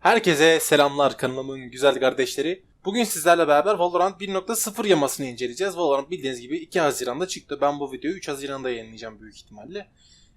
Herkese selamlar kanalımın güzel kardeşleri. Bugün sizlerle beraber Valorant 1.0 yamasını inceleyeceğiz. Valorant bildiğiniz gibi 2 Haziran'da çıktı. Ben bu videoyu 3 Haziran'da yayınlayacağım büyük ihtimalle.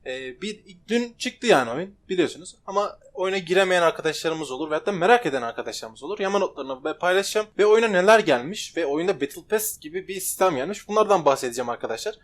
Ee, bir dün çıktı yani oyun biliyorsunuz. Ama oyuna giremeyen arkadaşlarımız olur ve hatta merak eden arkadaşlarımız olur. Yama notlarını paylaşacağım ve oyuna neler gelmiş ve oyunda Battle Pass gibi bir sistem gelmiş. Bunlardan bahsedeceğim arkadaşlar.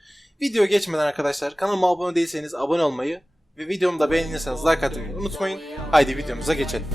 Video geçmeden arkadaşlar kanalıma abone değilseniz abone olmayı ve videomu da beğenirseniz like atmayı unutmayın. Haydi videomuza geçelim.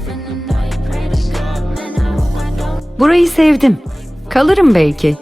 Burayı sevdim. Kalırım belki.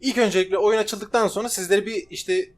İlk öncelikle oyun açıldıktan sonra sizlere bir işte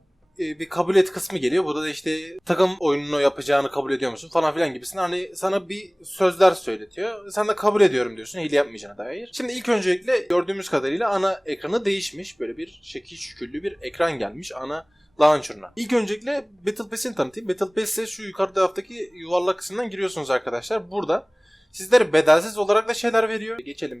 bir kabul et kısmı geliyor. Burada da işte takım oyununu yapacağını kabul ediyor musun falan filan gibisinden hani sana bir sözler söyletiyor. Sen de kabul ediyorum diyorsun hile yapmayacağına dair. Şimdi ilk öncelikle gördüğümüz kadarıyla ana ekranı değişmiş. Böyle bir şekil şüküllü bir ekran gelmiş ana launcher'ına. İlk öncelikle Battle Pass'ini tanıtayım. Battle Pass ise şu yukarı taraftaki yuvarlak kısımdan giriyorsunuz arkadaşlar. Burada sizlere bedelsiz olarak da şeyler veriyor. Geçelim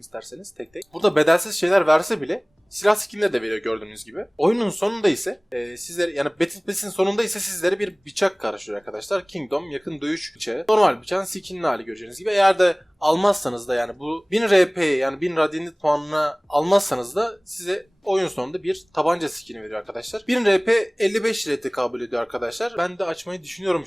isterseniz tek tek. Burada bedelsiz şeyler verse bile silah skinleri de veriyor gördüğünüz gibi. Oyunun sonunda ise e, sizlere yani Battle Pass'in sonunda ise sizlere bir bıçak karşılıyor arkadaşlar. Kingdom yakın dövüş bıçağı. Normal bıçağın skinli hali göreceğiniz gibi. Eğer de almazsanız da yani bu 1000 RP yani 1000 Radiant puanına almazsanız da size oyun sonunda bir tabanca skini veriyor arkadaşlar. 1000 RP 55 liraya tekabül ediyor arkadaşlar. Ben de açmayı düşünüyorum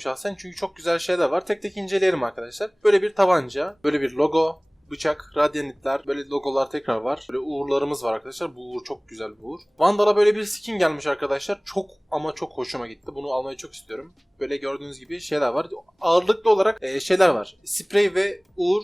şahsen çünkü çok güzel şeyler var. Tek tek inceleyelim arkadaşlar. Böyle bir tabanca, böyle bir logo, bıçak, radyanitler, böyle logolar tekrar var. Böyle uğurlarımız var arkadaşlar. Bu uğur çok güzel bir uğur. Vandal'a böyle bir skin gelmiş arkadaşlar. Çok ama çok hoşuma gitti. Bunu almayı çok istiyorum. Böyle gördüğünüz gibi şeyler var. Ağırlıklı olarak e, şeyler var. Sprey ve uğur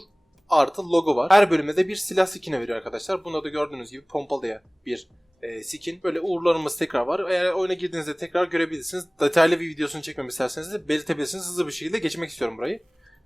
artı logo var. Her bölüme de bir silah skin'i veriyor arkadaşlar. Bunda da gördüğünüz gibi pompalıya bir e, skin. Böyle uğurlarımız tekrar var. Eğer oyuna girdiğinizde tekrar görebilirsiniz. Detaylı bir videosunu çekmemi isterseniz de belirtebilirsiniz. Hızlı bir şekilde geçmek istiyorum burayı.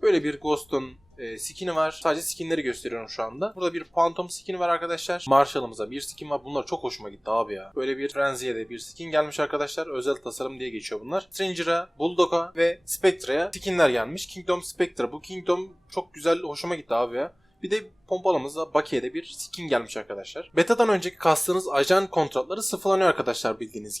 Böyle bir Ghost'un e, skin'i var. Sadece skinleri gösteriyorum şu anda. Burada bir Phantom skin'i var arkadaşlar. Marshall'ımıza bir skin var. Bunlar çok hoşuma gitti abi ya. Böyle bir Frenzy'ye de bir skin gelmiş arkadaşlar. Özel tasarım diye geçiyor bunlar. Stranger'a, Bulldog'a ve Spectre'ya skinler gelmiş. Kingdom Spectre. Bu Kingdom çok güzel, hoşuma gitti abi ya. Bir de pompalımızda Bakiye'de bir skin gelmiş arkadaşlar. Beta'dan önceki kastığınız ajan kontratları sıfırlanıyor arkadaşlar bildiğiniz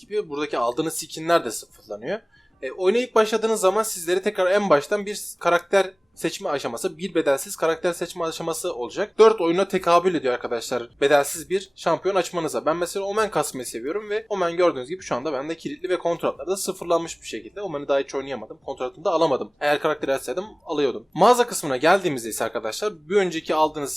gibi. Buradaki aldığınız skinler de sıfırlanıyor. E, oyuna ilk başladığınız zaman sizlere tekrar en baştan bir karakter seçme aşaması, bir bedelsiz karakter seçme aşaması olacak. 4 oyuna tekabül ediyor arkadaşlar bedelsiz bir şampiyon açmanıza. Ben mesela Omen kasmayı seviyorum ve Omen gördüğünüz gibi şu anda bende kilitli ve kontratlarda sıfırlanmış bir şekilde. Omen'i daha hiç oynayamadım. Kontratını da alamadım. Eğer karakteri açsaydım alıyordum. Mağaza kısmına geldiğimizde ise arkadaşlar bir önceki aldığınız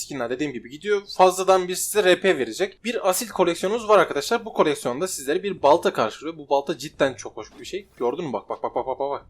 skinler dediğim gibi gidiyor. Fazladan bir size RP verecek. Bir asil koleksiyonunuz var arkadaşlar. Bu koleksiyonda sizlere bir balta karşılıyor. Bu balta cidden çok hoş bir şey. Gördün mü? Bak bak bak bak bak bak.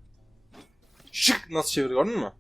Şık nasıl çeviriyor gördün mü?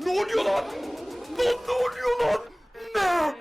Ne oluyor lan? Ne, ne oluyor lan? Ne?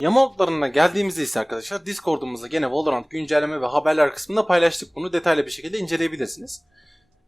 Yama notlarına geldiğimizde ise arkadaşlar Discord'umuzda gene Valorant güncelleme ve haberler kısmında paylaştık bunu. Detaylı bir şekilde inceleyebilirsiniz.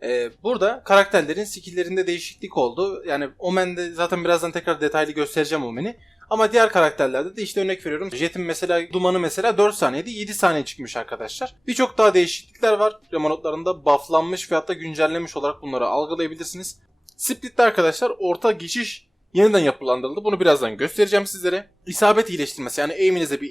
Ee, burada karakterlerin skill'lerinde değişiklik oldu. Yani Omen'de zaten birazdan tekrar detaylı göstereceğim Omen'i. Ama diğer karakterlerde de işte örnek veriyorum. Jet'in mesela dumanı mesela 4 saniyede 7 saniye çıkmış arkadaşlar. Birçok daha değişiklikler var. Yama notlarında bufflanmış ve hatta güncellenmiş olarak bunları algılayabilirsiniz. Split'te arkadaşlar orta geçiş yeniden yapılandırıldı. Bunu birazdan göstereceğim sizlere. İsabet iyileştirmesi yani aim'inize bir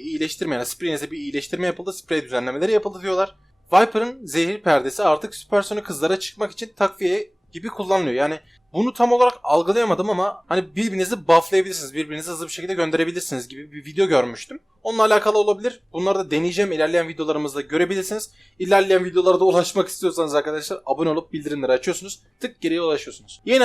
iyileştirme yani spreyinize bir iyileştirme yapıldı. Sprey düzenlemeleri yapıldı diyorlar. Viper'ın zehir perdesi artık süpersonic hızlara çıkmak için takviye gibi kullanılıyor. Yani bunu tam olarak algılayamadım ama hani birbirinizi bufflayabilirsiniz, birbirinizi hızlı bir şekilde gönderebilirsiniz gibi bir video görmüştüm. Onunla alakalı olabilir. Bunları da deneyeceğim. İlerleyen videolarımızda görebilirsiniz. İlerleyen videolara da ulaşmak istiyorsanız arkadaşlar abone olup bildirimleri açıyorsunuz. Tık geriye ulaşıyorsunuz. Yeni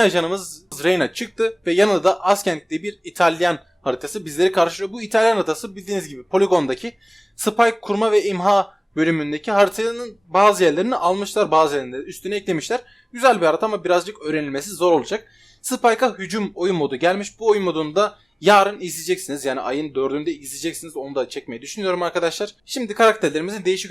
ajanımız Reyna çıktı ve yanında da Askent diye bir İtalyan haritası bizleri karşılıyor. Bu İtalyan haritası bildiğiniz gibi Polygon'daki Spike kurma ve imha bölümündeki haritanın bazı yerlerini almışlar bazı yerlerini de üstüne eklemişler. Güzel bir harita ama birazcık öğrenilmesi zor olacak. Spike'a hücum oyun modu gelmiş. Bu oyun modunda yarın izleyeceksiniz. Yani ayın 4'ünde izleyeceksiniz. Onu da çekmeyi düşünüyorum arkadaşlar. Şimdi karakterlerimizin değişik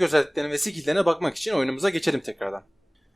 özelliklerine ve skill'lerine bakmak için oyunumuza geçelim tekrardan.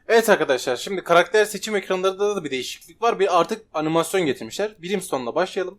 Evet arkadaşlar şimdi karakter seçim ekranlarında da bir değişiklik var. Bir artık animasyon getirmişler. Brimstone'la başlayalım.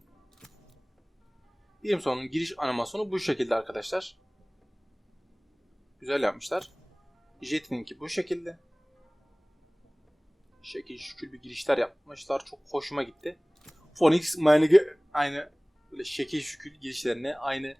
Brimstone'un giriş animasyonu bu şekilde arkadaşlar. Güzel yapmışlar. Jet'inki bu şekilde. Şekil şükür bir girişler yapmışlar. Çok hoşuma gitti. Phoenix Manig'e aynı böyle şekil şükür girişlerine aynı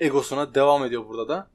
egosuna devam ediyor burada da.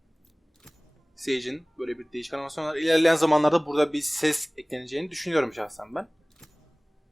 Sage'in böyle bir değişik animasyon var. İlerleyen zamanlarda burada bir ses ekleneceğini düşünüyorum şahsen ben.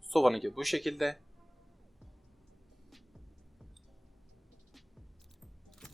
Sova'nınki bu şekilde.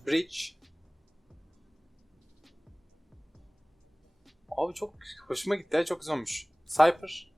Bridge. Abi çok hoşuma gitti ya çok güzel olmuş. Cypher.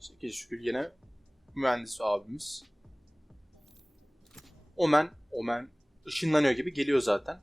Şekil şükür yine mühendis abimiz. Omen, Omen ışınlanıyor gibi geliyor zaten.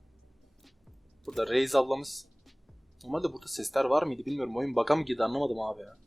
Burada Reis ablamız. Normalde burada sesler var mıydı bilmiyorum. Oyun baka mı girdi anlamadım abi ya.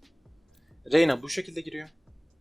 Reyna bu şekilde giriyor.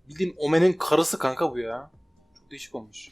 Bildiğin Omen'in karısı kanka bu ya. Çok değişik olmuş.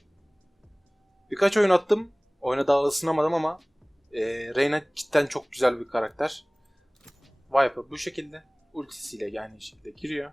Birkaç oyun attım. Oyuna daha ısınamadım ama e, Reyna cidden çok güzel bir karakter. Viper bu şekilde. Ultisiyle yani şekilde giriyor.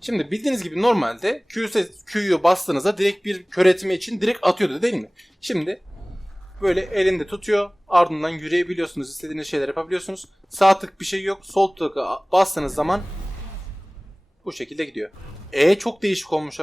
Şimdi bildiğiniz gibi normalde Q ses- Q'yu bastığınızda direkt bir kör etme için direkt atıyordu değil mi? Şimdi böyle elinde tutuyor. Ardından yürüyebiliyorsunuz. istediğiniz şeyler yapabiliyorsunuz. Sağ tık bir şey yok. Sol tıkı bastığınız zaman bu şekilde gidiyor. E çok değişik olmuş.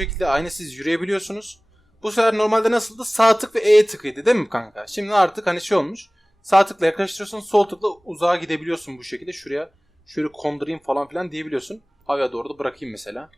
Şekilde aynı siz yürüyebiliyorsunuz. Bu sefer normalde nasıldı? Sağ tık ve E tıkıydı değil mi kanka? Şimdi artık hani şey olmuş. Sağ tıkla yaklaştırıyorsun, sol tıkla uzağa gidebiliyorsun bu şekilde. Şuraya şöyle kondurayım falan filan diyebiliyorsun. Havaya doğru da bırakayım mesela.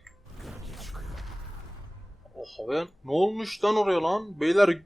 O havaya ne olmuş lan oraya lan? Beyler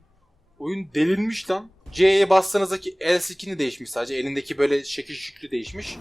oyun delirmiş lan. C'ye bastığınızdaki el skin'i değişmiş sadece. Elindeki böyle şekil şüklü değişmiş.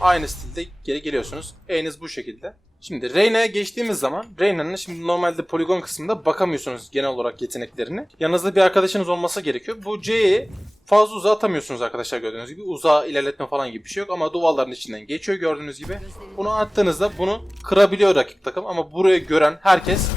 Aynı stilde geri geliyorsunuz. E'niz bu şekilde. Şimdi Reyna'ya geçtiğimiz zaman Reyna'nın şimdi normalde poligon kısmında bakamıyorsunuz genel olarak yeteneklerini. Yanınızda bir arkadaşınız olması gerekiyor. Bu C'yi fazla uzağa atamıyorsunuz arkadaşlar gördüğünüz gibi. Uzağa ilerletme falan gibi bir şey yok ama duvarların içinden geçiyor gördüğünüz gibi. Bunu attığınızda bunu kırabiliyor rakip takım ama burayı gören herkes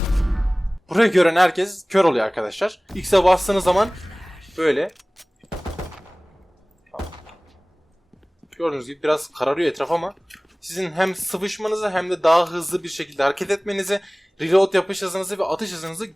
burayı gören herkes kör oluyor arkadaşlar. X'e bastığınız zaman böyle Gördüğünüz gibi biraz kararıyor etraf ama sizin hem sıvışmanızı hem de daha hızlı bir şekilde hareket etmenizi, reload yapış hızınızı ve atış hızınızı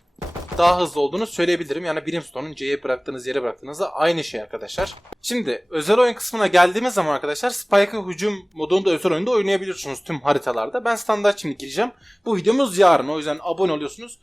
daha hızlı olduğunu söyleyebilirim. Yani Brimstone'un C'ye bıraktığınız yere bıraktığınızda aynı şey arkadaşlar. Şimdi özel oyun kısmına geldiğimiz zaman arkadaşlar Spike'ı hücum modunda özel oyunda oynayabiliyorsunuz tüm haritalarda. Ben standart şimdi gireceğim. Bu videomuz yarın o yüzden abone oluyorsunuz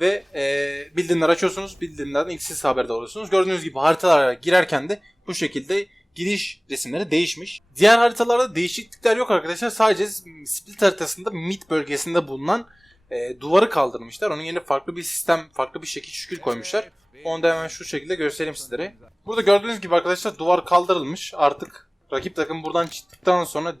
ve e, bildirimler açıyorsunuz. Bildirimlerden ilk siz haberdar oluyorsunuz. Gördüğünüz gibi haritalara girerken de bu şekilde giriş resimleri değişmiş. Diğer haritalarda değişiklikler yok arkadaşlar. Sadece Split haritasında mid bölgesinde bulunan e, duvarı kaldırmışlar. Onun yerine farklı bir sistem, farklı bir şekil şükür koymuşlar. Onu da hemen şu şekilde göstereyim sizlere. Burada gördüğünüz gibi arkadaşlar duvar kaldırılmış. Artık rakip takım buradan çıktıktan sonra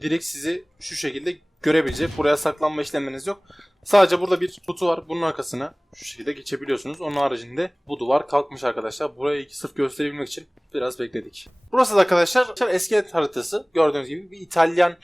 direkt sizi şu şekilde görebilecek. Buraya saklanma işlemleriniz yok. Sadece burada bir kutu var. Bunun arkasına şu şekilde geçebiliyorsunuz. Onun haricinde bu duvar kalkmış arkadaşlar. Burayı sırf gösterebilmek için biraz bekledik. Burası da arkadaşlar eski haritası. Gördüğünüz gibi bir İtalyan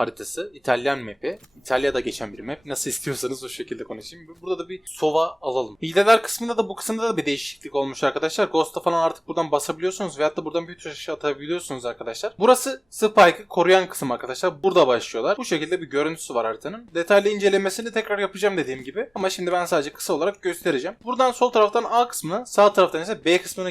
haritası. İtalyan map'i. İtalya'da geçen bir map. Nasıl istiyorsanız o şekilde konuşayım. Burada da bir sova alalım. Hileler kısmında da bu kısımda da bir değişiklik olmuş arkadaşlar. Ghost'a falan artık buradan basabiliyorsunuz veyahut da buradan bir tür şey atabiliyorsunuz arkadaşlar. Burası Spike'ı koruyan kısım arkadaşlar. Burada başlıyorlar. Bu şekilde bir görüntüsü var haritanın. Detaylı incelemesini tekrar yapacağım dediğim gibi. Ama şimdi ben sadece kısa olarak göstereceğim. Buradan sol taraftan A kısmına, sağ taraftan ise B kısmına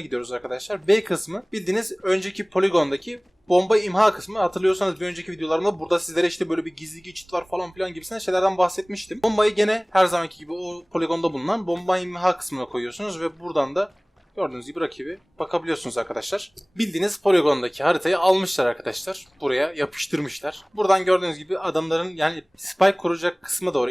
gidiyoruz arkadaşlar. B kısmı bildiğiniz önceki poligondaki bomba imha kısmı hatırlıyorsanız bir önceki videolarımda burada sizlere işte böyle bir gizli geçit var falan filan gibisinden şeylerden bahsetmiştim. Bombayı gene her zamanki gibi o poligonda bulunan bomba imha kısmına koyuyorsunuz ve buradan da gördüğünüz gibi rakibi bakabiliyorsunuz arkadaşlar. Bildiğiniz poligondaki haritayı almışlar arkadaşlar. Buraya yapıştırmışlar. Buradan gördüğünüz gibi adamların yani spike kuracak kısmı doğru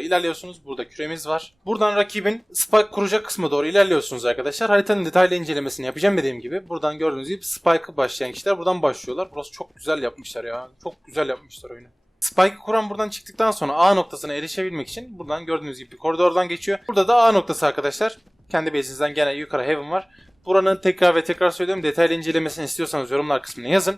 ilerliyorsunuz. Burada küremiz var. Buradan rakibin spike kuracak kısmı doğru ilerliyorsunuz arkadaşlar. Haritanın detaylı incelemesini yapacağım dediğim gibi. Buradan gördüğünüz gibi spike başlayan kişiler buradan başlıyorlar. Burası çok güzel yapmışlar ya. Çok güzel yapmışlar oyunu. Spike'ı kuran buradan çıktıktan sonra A noktasına erişebilmek için buradan gördüğünüz gibi bir koridordan geçiyor. Burada da A noktası arkadaşlar. Kendi base'inizden gene yukarı Heaven var. Buranın tekrar ve tekrar söylüyorum detaylı incelemesini istiyorsanız yorumlar kısmına yazın.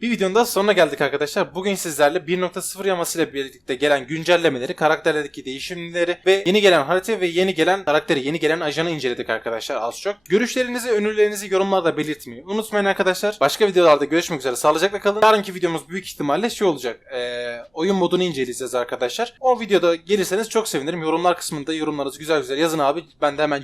Bir videonun daha sonuna geldik arkadaşlar. Bugün sizlerle 1.0 yamasıyla birlikte gelen güncellemeleri, karakterlerdeki değişimleri ve yeni gelen harita ve yeni gelen karakteri, yeni gelen ajanı inceledik arkadaşlar az çok. Görüşlerinizi, önerilerinizi yorumlarda belirtmeyi unutmayın arkadaşlar. Başka videolarda görüşmek üzere. Sağlıcakla kalın. Yarınki videomuz büyük ihtimalle şey olacak. Ee, oyun modunu inceleyeceğiz arkadaşlar. O videoda gelirseniz çok sevinirim. Yorumlar kısmında yorumlarınızı güzel güzel yazın abi. Ben de hemen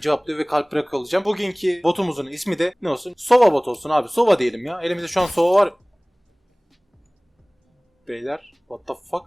cevaplıyor ve kalp bırakıyor olacağım. Bugünkü botumuzun de ne olsun? Sova bot olsun abi. Sova diyelim ya. Elimizde şu an Sova var. Beyler what the fuck?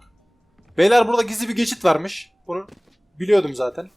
Beyler burada gizli bir geçit varmış. Bunu biliyordum zaten.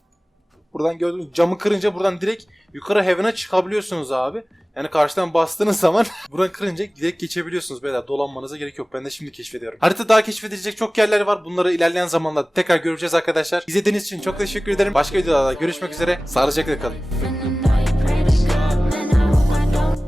Buradan gördüğünüz camı kırınca buradan direkt yukarı heaven'a çıkabiliyorsunuz abi. Yani karşıdan bastığınız zaman buradan kırınca direkt geçebiliyorsunuz beyler. Dolanmanıza gerek yok. Ben de şimdi keşfediyorum. Harita daha keşfedilecek çok yerler var. Bunları ilerleyen zamanlarda tekrar göreceğiz arkadaşlar. İzlediğiniz için çok teşekkür ederim. Başka videolarda görüşmek üzere. Sağlıcakla kalın.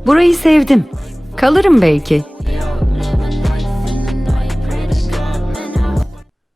Burayı sevdim. Kalırım belki.